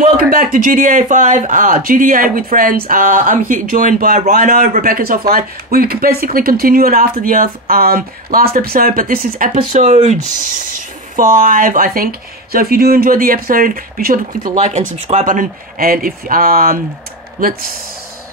Welcome back to GTA 5, uh, GTA with friends. Uh, I'm here joined by Rhino, Rebecca's offline. We could basically continue it after the uh, um, last episode, but this is episode 5, I think. So if you do enjoy the episode, be sure to click the like and subscribe button. And if, um, let's.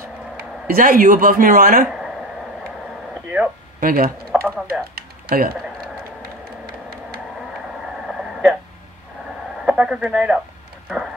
Is that you above me, Rhino? Yep. Okay, I'll come down. okay. Yeah. Back a grenade up.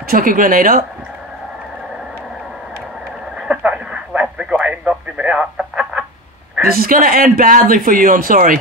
Chuck a grenade up. I the guy and knocked him out. This is gonna end badly for you, I'm sorry.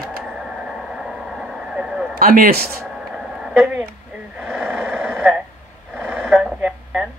I missed. Vivian is okay. Again.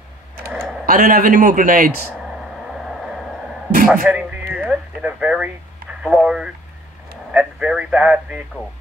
I don't have any more grenades. I'm heading to you in a very slow and very bad vehicle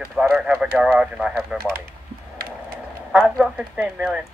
because I don't have a garage and I have no money. I've got 15 million.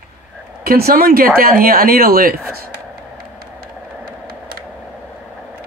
Can someone get down here? I need a lift.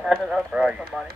I don't know if Where are you? some money.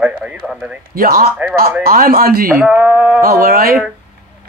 Wait, are you underneath? Yeah, I, Hey, Riley. I, I'm under you. Hello? Oh, where are you?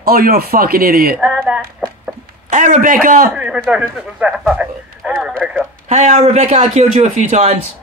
Oh, you're a fucking idiot. Uh, back. Hey, I Rebecca! didn't even notice it was that high. Hey, Rebecca. Hey, uh, Rebecca, I killed you a few times.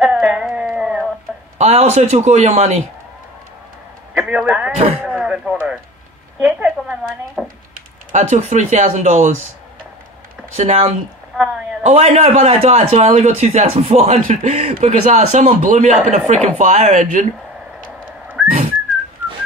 Uh, I also took all your money. Give me a lift for Tristan and Zentorno. You take all my money. I took $3,000. So now I'm... Oh, yeah. Oh, wait, no, but I died, so I only got 2,400 because uh, someone blew me up in a freaking fire engine.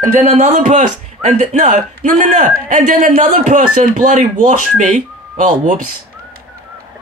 and then another person... And th- no, no, no, no. And then another person bloody washed me. Oh, whoops.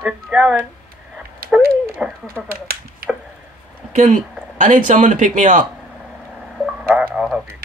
it's going. Can... I need someone to pick me up. Alright, I'll help you.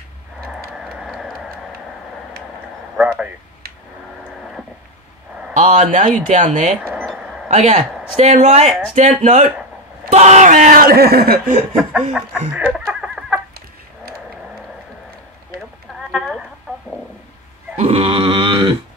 Where are you? Ah, now you're down there. Okay, stand right, stand, no. Far out! Mm.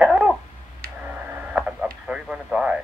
No! I'm, I'm so going to die.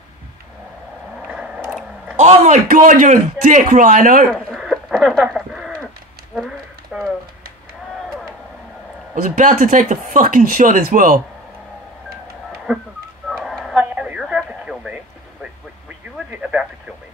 Oh my god, you're a dick, Rhino! I was about to take the fucking shot as well. Wait, yeah. you're about to kill me? Wait, wait, were you legit about to kill me?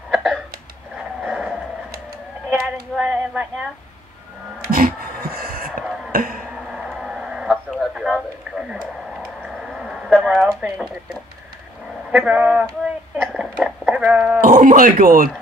Yeah, then you want to invite now? I still have your other invite. don't I'll finish it. Hey, bro! Hey, bro! Oh my god.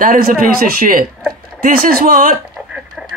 That is a piece of shit. This is what.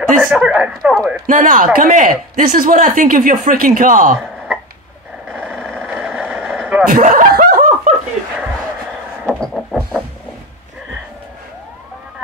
This. I know, I stole it. No, no, come here. This is what I think of your freaking car.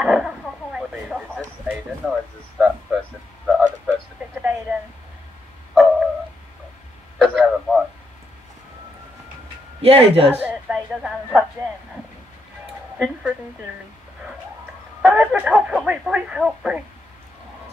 oh my Wait, god. is this Aiden or is this that person, the other person? It's Aiden. Uh, doesn't have a mic. Yeah, he does. it, but he doesn't have it plugged in. Didn't freaking hear me. There's a cop for me, please help me.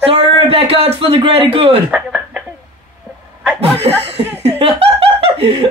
Sorry, Rebecca, it's for the greater good. I told you not to shoot me.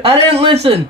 I didn't listen.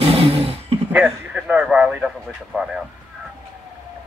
Yes, you should know Riley doesn't listen by now.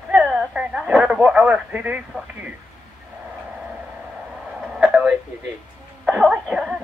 Ugh, fair enough. You know what, LSPD? Fuck you. LAPD. Oh my god.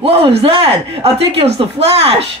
what was that? I think it was the flash.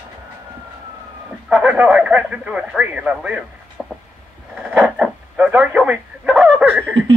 I don't know, I crashed into a tree and I lived. No, don't kill me! No!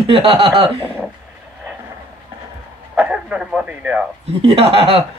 yeah. I have no money now. Yeah.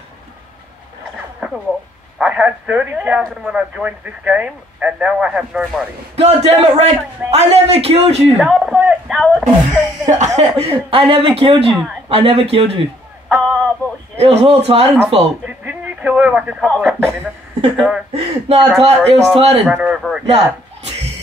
Cool. I had 30,000 when I joined this game, and now I have no money. God damn it, Rick! I never killed you. That was what, that was what. That was what killing me. I never killed you. I never killed you. Oh, bullshit. It was all Titan's um, fault. Did, didn't you kill her like a couple of oh. minutes ago? no, You ran Ti- her it was over, Titan. Ran her over again.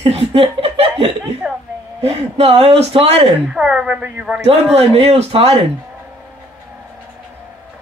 No. You killed me. no, it was Titan. I remember you running. Don't blame me, it was Titan.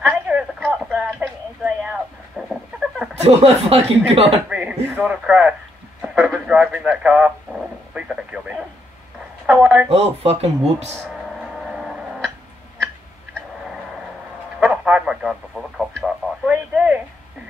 I think it was the cops, so I'm taking it way out. Oh my fucking You god. hit me. You sort of crashed. Whoever's driving that car, please don't kill me. I won't. Oh, fucking whoops. I'm gonna hide my gun before the cops start asking. What do you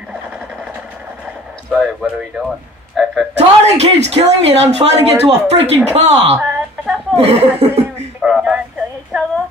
do? So, what are we doing? FFA? Titan keeps killing me and I'm trying to get to a freaking car! Uh, that's all I didn't really know until each other.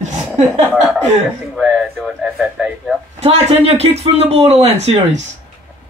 Alright, I'm guessing we're doing FFA here. Titan, you're kicked from the Borderlands series.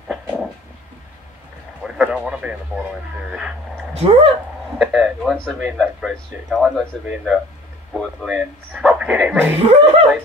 What if I don't want to be in the Borderlands series? Yeah, who wants to be in that first shit? No one wants to be in the Borderlands. Stop hitting me! Who plays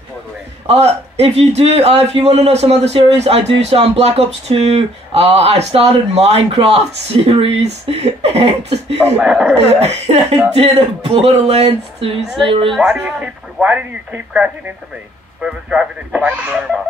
Uh, if you do, uh, if you want to know some other series, I do some Black Ops 2. Uh, I started Minecraft series, and Oh, man. I did a Borderlands 2 series. Why do you keep? Why do you keep crashing into me? Whoever's driving this black Burma.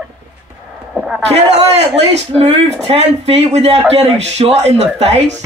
Can I at least move 10 feet without getting shot in the face?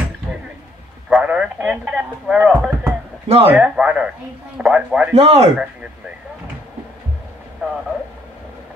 Rhino? And Where off? No. Yeah? Rhino. Why, why did No. you keep crashing into me?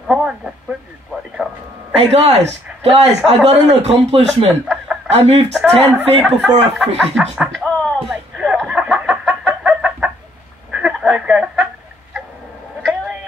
Come on, just flip you bloody cunt. Hey guys, guys, I got an accomplishment. I moved 10 feet before I freaking. oh my god. okay. Really?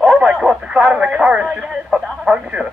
Oh my oh, god, the side of the oh, car oh, is just a puncture.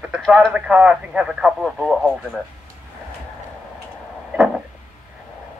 But the side of the car, I think, has a couple of bullet holes in it.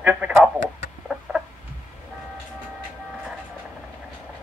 Just a couple.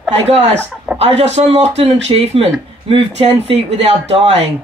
Hey guys, I just unlocked an achievement. Move 10 feet without dying.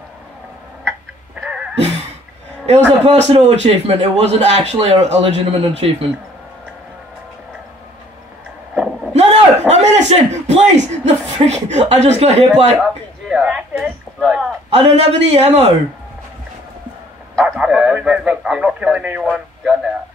it was a personal achievement, it wasn't actually a, a legitimate achievement. No, no! I'm innocent! Please! The freaking. I just got hit by. RPG, yeah. Practice. It's like, Stop. I don't have any ammo. I, I'm not doing but anything. look, I'm you not killing anyone. Gun out.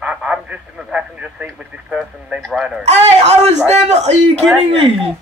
I, I'm just in the passenger seat with this person named Rhino. Hey, I was never. Are you kidding me?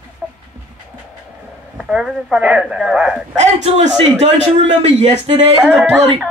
Whoever's in front of Yeah, us, that no. lag. Entelacy, don't you remember yesterday in the bloody.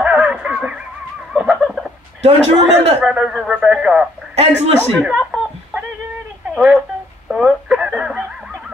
Don't you remember? Ran over Rebecca. Entelacy. Stop. I didn't do anything. Oh, oh,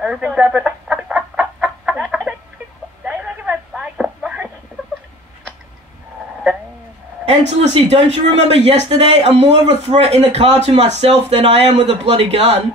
everything's happened. They look at my bike mark. Entelacy, don't you remember yesterday? I'm more of a threat in the car to myself than I am with a bloody gun.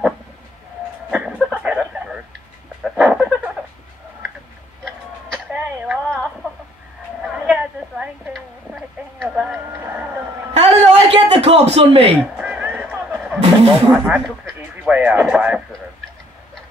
How did I get the cops on me? Well, I, I took the easy way out by accident.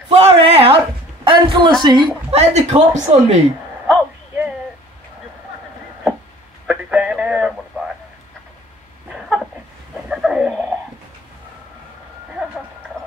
Far out. Entelacy, I had the cops on me. Oh shit. But if I kill me, I don't want to die.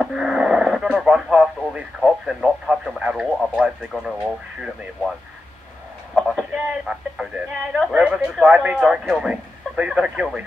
I'm gonna run past all these cops and not touch them at all, otherwise they're gonna all shoot at me at once. Oh shit, I'm so dead. Whoever's beside me, don't kill me. Please don't kill me.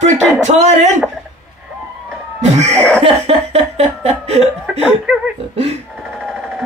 Freaking Titan.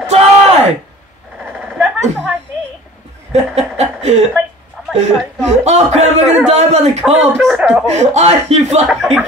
Die! Don't hide behind me. Like, I'm like, sorry, sorry. Oh crap, I'm gonna die by the cops! Oh, you fucking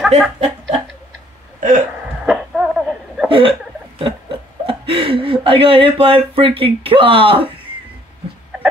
I got hit by a freaking car! I'm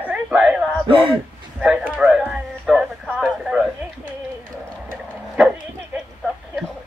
pretty sure Mate, you are, stop. Take a breath. Stop. Instead of a car, Take a breath. you can- so you can get yourself killed.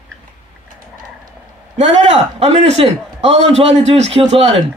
No, no, no! I'm innocent! All I'm trying to do is kill Titan!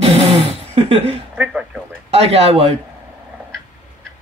Please don't kill me. okay, I won't.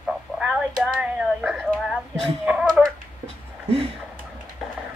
Oh, fuck. Rally don't, or, you, or I'm killing you. Oh, no.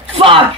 Fuck!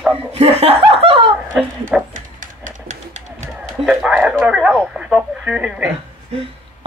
I have no health. Stop shooting me.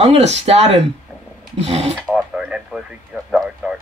I'm gonna stab him. Oh, sorry. And Felicity, no, no. no.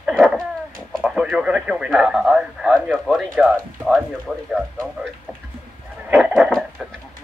I thought you were gonna kill me. Nah, I'm, I'm your bodyguard. I'm your bodyguard. Don't worry.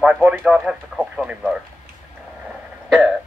My bodyguard has the cops on him, though. Yeah.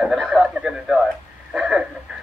And then I'm gonna die.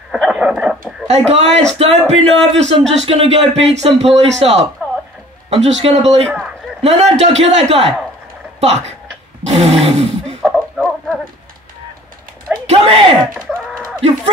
Hey guys, don't be nervous, I'm just gonna go beat some police up. I'm just gonna believe. No, no, don't kill that guy! Fuck! oh, no. Come here!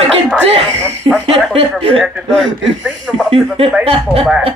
You freaking I'm finally from dick! reacting. No, he's beating him up with a baseball bat.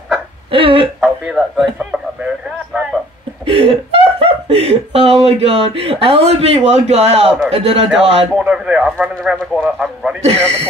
I'll be that guy from American Sniper. oh my god. I only beat one guy Oh, up, no. and then I Now died. spawned over there. I'm running around the corner. I'm running around the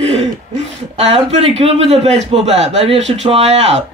corner. I'm pretty good with a baseball bat. Maybe I should try out.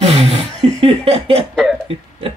Yeah.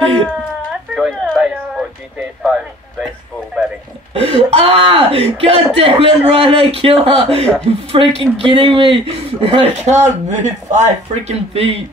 Uh, I'm Join sure base for GTA 5 baseball batting. Ah! God damn it, Rhino Killer! You're freaking kidding me! I can't move five freaking feet.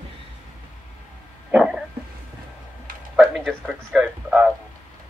Let me just quick scope um,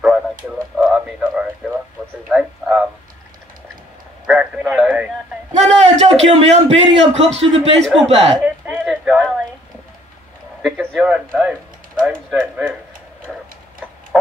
Rhino Killer. Uh, I mean, not Rhino Killer. What's his name? Um, Reactive no, No. No, no, don't kill me! I'm beating up cops with a baseball bat! His name This is guy? Charlie. because you're a gnome. Gnomes don't move.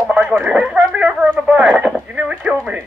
Oh my god, who just ran me over on the bike? You nearly killed me.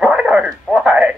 Rhino, why?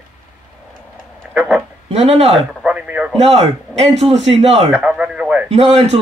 It was No, no, no. running me over. No! Intimacy, no! I'm running away. No at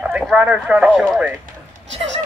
I think Rhino's trying to kill me.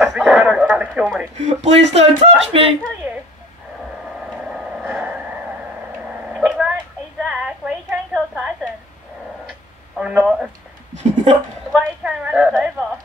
I think Rhino's trying to kill me. Please don't touch I'll me! kill you. Hey, right, hey, Zach, why are you trying to kill Tyson? I'm not. Why are you trying to run us uh, over?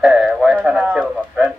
Hey, why are you trying to kill my friends?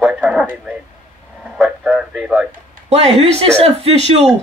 Why are you trying to be mean? Why are you trying to be like, Wait, who's this Yeah. official?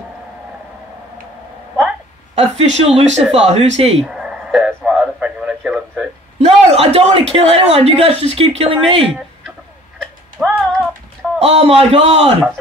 What? Official Lucifer? Who's he? yeah, it's my other friend, you want to kill him too? No, I don't want to kill anyone. You guys just keep killing oh me. Whoa! Oh my god.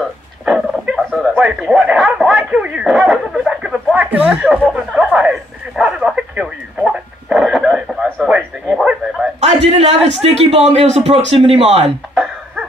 I saw, I saw that. Wait, what? How did I kill you? I was on the back of the bike and I fell off and died. How did I kill you? What? No, I saw Wait, what? man there, mate. I didn't have a sticky bomb. It was a proximity mine. Yeah,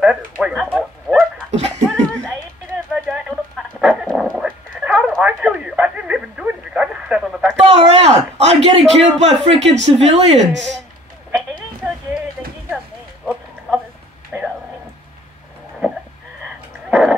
That, wait, what? what? What it was aided, but don't look like What? How did I kill you? I didn't even do anything. I just sat on the back of Far out. I'm getting killed by freaking civilians. And he didn't kill you, then you killed me. Oops, obviously.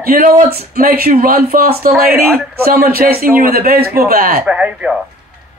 You know what makes you run faster, lady? just got Someone chasing you with a baseball on bat. Behavior.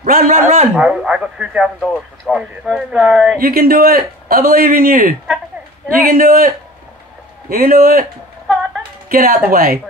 Run, run, I, run. I, I got two thousand dollars for shit. I'm sorry. You can do it. I believe in you. You can do it. You can do it. Get out the way.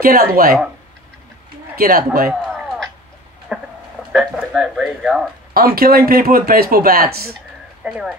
Get out the way. Get out the way. Back to where you going? I'm killing people with baseball bats. Anyway.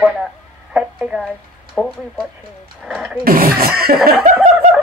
What up? Hey, hey guys. We'll be watching. Oh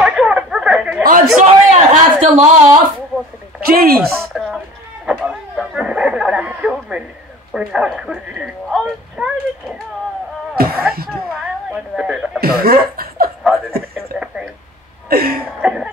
my god, Rebecca! I'm sorry I have to laugh. We'll also be Jeez. Rebecca, you killed me. How could you? I was trying to kill uh, Rachel Riley. Dude, I'm sorry. I didn't mean to. I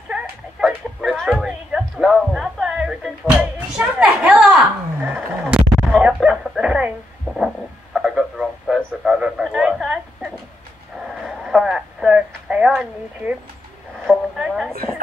tried, I tried Like, to kill literally. Riley just No. That's why I Freaking was fuck. saying. Shut the hell up! Yep, that's what they're saying. I got the wrong person. I don't know No, why. Tyson. Alright, so they are on YouTube. Follow No, them Tyson.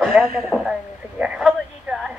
I'm now going to play a new video. I'll let you drive.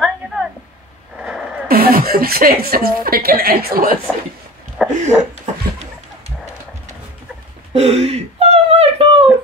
Fine, you're not. Jesus freaking intimacy. oh my god.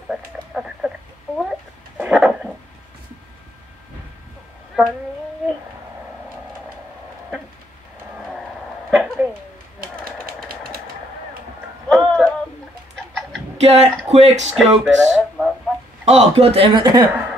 What? Funny. Thing. Whoa. Get quick scopes. Oh god damn it.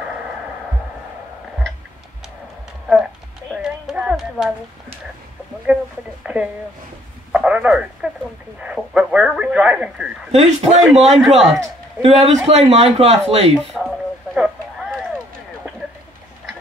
I don't know. Let's go to one. But where are we driving to? Who's playing Minecraft? Whoever's playing Minecraft, leave. Oh.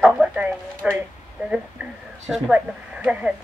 I'm not saying just, just like the they're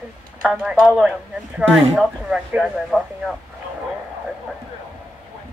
I'm following and trying not to run things guys over. popping up.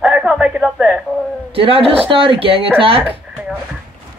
I can't make it up there. Did I just start a gang attack? Hang on.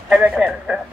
Maybe I can.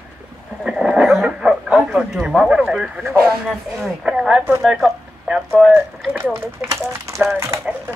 Cops on you. You might want to lose the cops. I put no cop. I've got official Lucifer, no, extra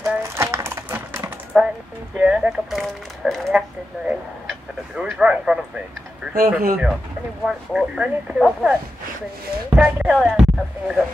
buttons, yeah, backup on, and reacted noise. Who is right in front of me? Who's the person here? Only one, or only two of us, including Try to kill him. have things on.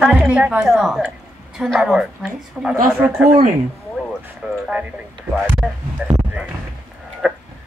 Let Tyson, me try to buzz kill off. him. Turn that off, please. What are you That's recording. Bullets for anything besides SMGs.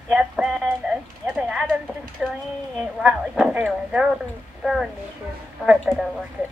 Yep, and uh, yep, and Adam's just killing Riley. Anyway, they're on, they're on YouTube. I hope they don't like it.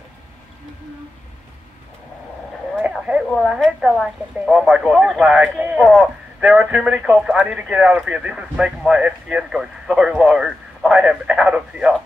Wait, well, I hope they like it. Being Oh my god, this lag. Oh, there are too many cops. I need to get out of here. This is making my FPS go so low. I am out of here.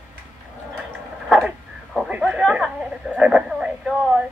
Holy Oh shit. Oh my god.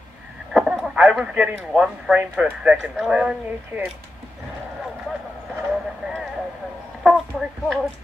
I was getting one frame per second, They're on YouTube. Oh, that's so funny. Oh my god.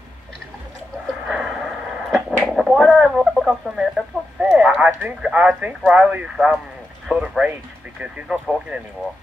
helicopter on me. That's not fair. I, I think I think Riley's um sort of rage because he's not talking anymore.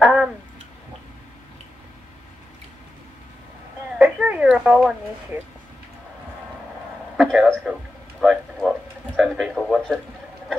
Um, pretty sure you're all on YouTube. Okay, that's cool. Like, what? 10 people watch it? On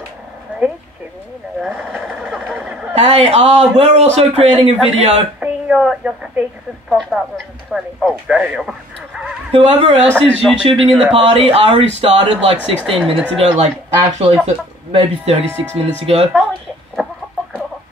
YouTube, you know that. Hey, uh, we're also creating a video. Seeing your, your speakers pop up when it's funny. Oh damn! Whoever else is YouTubing in the party, I already started like 16 minutes ago, like actually th- maybe 36 minutes ago. Oh, Holy shit. Oh, God.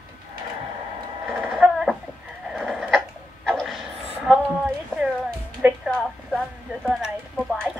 oh, you two big talks. I'm just on a small bike.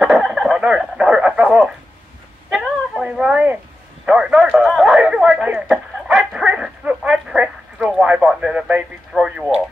oh no, no, I fell off. Get off. Wait, Ryan. No, no! Why do I Ryan. keep? I pressed the I pressed the Y button and it made me throw you off.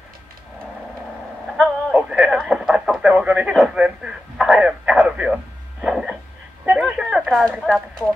Oh, Oh damn! I thought they were gonna hit us then. I am out of here. Pretty sure the car's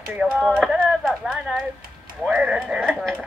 about to fall through your Oh, floor. I don't know about Rhino. Wait a minute.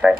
Sorry.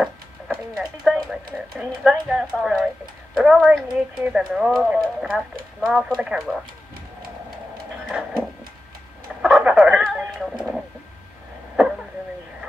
I think that He's like, makes sense. he's only gonna follow Really. it. They're all on YouTube and they're all gonna oh. have to smile for the camera. Oh no!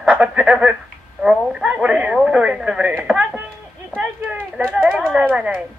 Oh damn it! They're all, What are they're all you doing gonna- to me? Cousin, you said you And were they gonna don't even know buy. my name.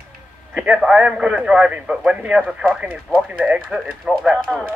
Yes, I am good at driving, but when he has a truck and he's blocking the exit, it's not that Oh.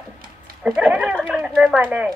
good. Does any of you know my name?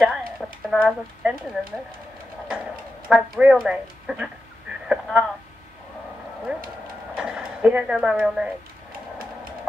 Giant. And I was mentioned in this. My real name. Oh. You don't know my real name.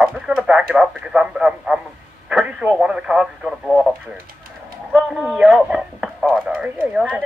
I'm just gonna back it up because I'm I'm, I'm pretty sure one of the cars is gonna blow up soon. Well, Yo. Oh no. Pretty sure yours is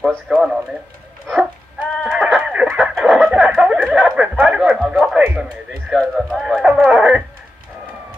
What's going on here? uh, How just happened? I I've got, didn't I've got die. cops on. These guys are not like... Hello.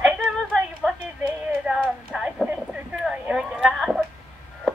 Aiden was like fucking me and um Tyson. We couldn't like even get out.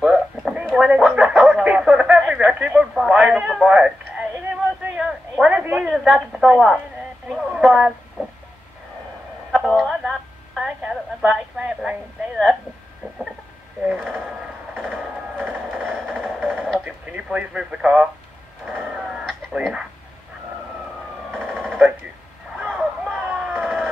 What? One of you is What keeps on happening? I keep on flying off the bike. Aiden was like um. Aiden One of was you fucking is about to me, blow up. Tyson, and- five. Oh, I'm not. I can't at my bike, man. I can stay there. Can, can you please move the car? Please. Thank you.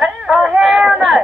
I didn't Oh hell no!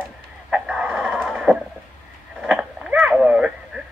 Hello.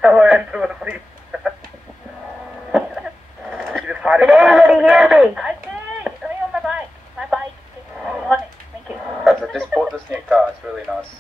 Hello, Angela, please. you just hide Can it. anybody hear me? I think. Let me on my bike. My bike. is on it. Thank you. Guys, I just bought this new car. It's really nice.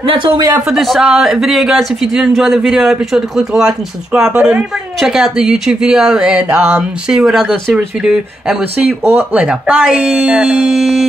And that's all we have for this uh, video, guys. If you did enjoy the video, be sure to click the like and subscribe button. Check out the YouTube video and um, see what other series we do. And we'll see you all later. Bye.